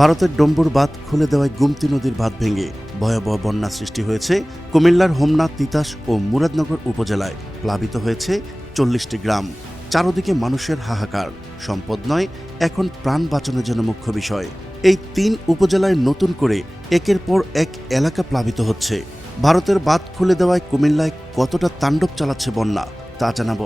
ভারতের ডম্বুর বাঁধ খুলে দেওয়ায় গুমতি নদীর বাঁধ ভেঙে ভয়াবহ বন্যা সৃষ্টি হয়েছে কুমিল্লার হোমনা, তিতাস ও মুরাদনগর উপজেলায়। প্লাবিত হয়েছে চল্লিশটি গ্রাম। চারদিকে মানুষের হাহাকার। সম্পদ নয়, এখন প্রাণ বাঁচানো যেন মুখ্য বিষয়। এই তিন উপজেলায় নতুন করে একের পর এক এলাকা প্লাবিত হচ্ছে। ভারতের বাঁধ খুলে দেওয়ায় কুমিল্লায় কতটা তাণ্ডব চালাচ্ছে বন্যা, তা জানাব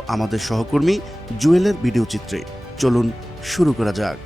আমাদের সহকর্মী জুয়েলের ভিডিও চিত্রে। চলুন শুরু করা যাক।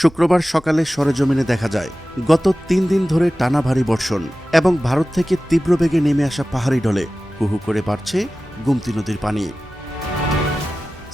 শুক্রবার সকালে সরেজমিনে দেখা যায়, গত তিন দিন ধরে টানা ভারী বর্ষণ এবং ভারত থেকে তীব্র বেগে নেমে আসা পাহাড়ি ডলে হুহু করে বাড়ছে গুমতি নদীর পানি।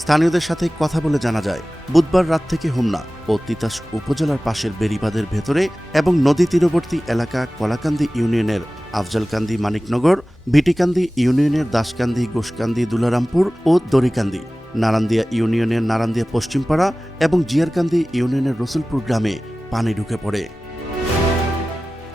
স্থানীয়দের সাথে কথা বলে জানা যায়, বুধবার রাত থেকে হোমনা ও তিতাস উপজেলার পাশের বেরিবাদের ভেতরে এবং নদী তীরবর্তী এলাকা কলাকান্দি ইউনিয়নের আফজালকান্দি মানিকনগর, ভিটিকান্দি ইউনিয়নের দাসকান্দি, গোসকান্দি, দুলারামপুর ও দরিকান্দি। নারান্দিয়া ইউনিয়নের নারান্দিয়া পশ্চিমপাড়া এবং জিয়ারকান্দি ইউনিয়নের রসুলপুর গ্রামে পানি ঢুকে পড়ে।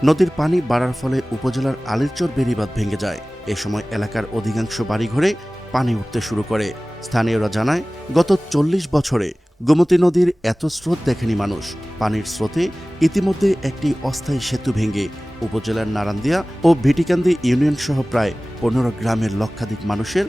নদীর পানি বাড়ার ফলে উপজেলার আলিরচর বেড়িবাঁধ ভেঙে যায়। এ সময় এলাকার অধিকাংশ বাড়িঘরে পানি উঠতে শুরু করে। স্থানীয়রা জানায়, গত চল্লিশ বছরে গোমতী নদীর এত স্রোত দেখেনি মানুষ। পানির স্রোতে ইতিমধ্যে একটি অস্থায়ী সেতু ভেঙে উপজেলার নারান্দিয়া ও ভিটিকান্দি ইউনিয়ন সহ প্রায় পনেরো গ্রামের লক্ষাধিক মানুষের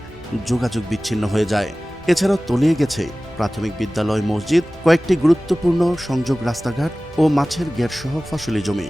যোগাযোগ বিচ্ছিন্ন হয়ে যায়। এছাড়াও তলিয়ে গেছে প্রাথমিক বিদ্যালয় মসজিদ, কয়েকটি গুরুত্বপূর্ণ সংযোগ রাস্তাঘাট ও মাছের গেটসহ ফসলি জমি।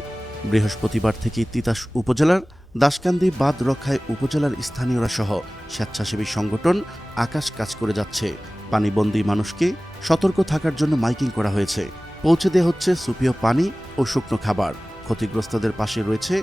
বৃহস্পতিবার থেকে তিতাস উপজেলার দাসকান্দি বাঁধ রক্ষায় উপজেলার স্থানীয়রা সহ স্বেচ্ছাসেবী সংগঠন আকাশ কাজ করে যাচ্ছে। পানিবন্দী মানুষকে সতর্ক থাকার জন্য মাইকিং করা হয়েছে। পৌঁছে দেওয়া হচ্ছে সুপীয় পানি ও শুকনো খাবার। ক্ষতিগ্রস্তদের পাশে রয়েছে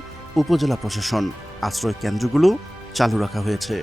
উপজেলা প্রশাসন। আশ্রয় কেন্দ্রগুলো চালু রাখা হয়েছে।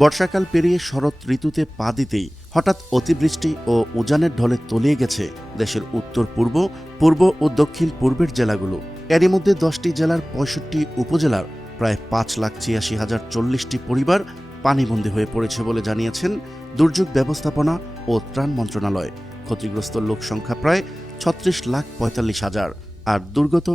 বর্ষাকাল পেরিয়ে শরৎ ঋতুতে পা দিতেই হঠাৎ অতিবৃষ্টি ও উজানের ঢলে তলিয়ে গেছে দেশের উত্তর পূর্ব পূর্ব ও দক্ষিণ পূর্বের জেলাগুলো। এরই মধ্যে দশটি জেলার পঁয়ষট্টি উপজেলার প্রায় পাঁচ লাখ ছিয়াশি হাজার চল্লিশটি পরিবার পানিবন্দী হয়ে পড়েছে বলে জানিয়েছেন দুর্যোগ ব্যবস্থাপনা ও ত্রাণ মন্ত্রণালয়। ক্ষতিগ্রস্ত লোক সংখ্যা প্রায় ছত্রিশ লাখ পঁয়তাল্লিশ হাজার আর দুর্গত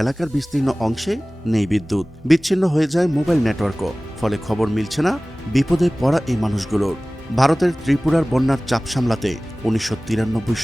এলাকার বিস্তীর্ণ অংশে নেই বিদ্যুৎ। বিচ্ছিন্ন হয়ে যায় মোবাইল নেটওয়ার্কও। ফলে খবর মিলছে না বিপদে পড়া এই মানুষগুলোর ভারতের ত্রিপুরার বন্যার চাপ সামলাতে উনিশশো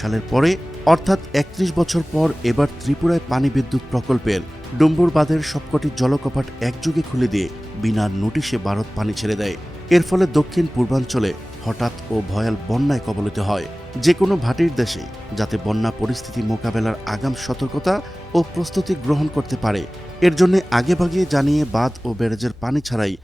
সালের পরে, অর্থাৎ একত্রিশ বছর পর এবার ত্রিপুরায় পানি বিদ্যুৎ প্রকল্পের ডুম্বুর বাঁধের সবকটি জলকপাট একযোগে খুলে দিয়ে বিনা নোটিশে ভারত পানি ছেড়ে দেয়। এর ফলে দক্ষিণ পূর্বাঞ্চলে হঠাৎ ও ভয়াল বন্যায় কবলিত হয়। যে কোনো ভাটির দেশে, যাতে বন্যা পরিস্থিতি মোকাবেলার আগাম সতর্কতা ও প্রস্তুতি গ্রহণ করতে পারে, এর জন্য আগেভাগে জানিয়ে বাঁধ ও ব্যারেজের পানি ছাড়াই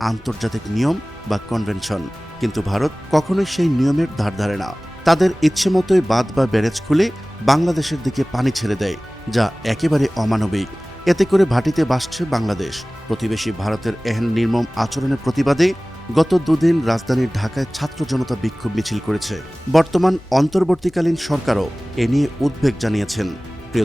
আন্তর্জাতিক নিয়ম বা কনভেনশন। কিন্তু ভারত কখনোই সেই নিয়মের ধার ধারে না। তাদের ইচ্ছে মতোই বাঁধ বা ব্যারেজ খুলে বাংলাদেশের দিকে পানি ছেড়ে দেয়, যা একেবারে অমানবিক। এতে করে ভাটিতে বাসছে বাংলাদেশ। প্রতিবেশী ভারতের এহেন নির্মম আচরণের প্রতিবাদে গত দুদিন রাজধানীর ঢাকায় ছাত্র জনতা বিক্ষোভ মিছিল করেছে। বর্তমান অন্তর্বর্তীকালীন সরকারও এ নিয়ে উদ্বেগ জানিয়েছেন। প্রিয়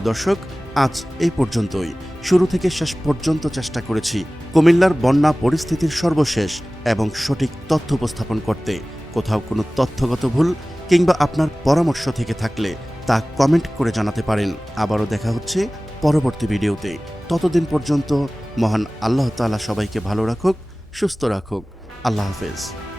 দর্শক, আজ এই পর্যন্তই। শুরু থেকে শেষ পর্যন্ত চেষ্টা করেছি কুমিল্লার বন্যা পরিস্থিতির সর্বশেষ এবং সঠিক তথ্য উপস্থাপন করতে। কোথাও কোনো তথ্যগত ভুল কিংবা আপনার পরামর্শ থেকে থাকলে তা কমেন্ট করে জানাতে পারেন। আবারও দেখা হচ্ছে পরবর্তী ভিডিওতে। ততদিন পর্যন্ত মহান আল্লাহ তাআলা সবাইকে ভালো রাখুক, সুস্থ রাখুক। আল্লাহ হাফেজ।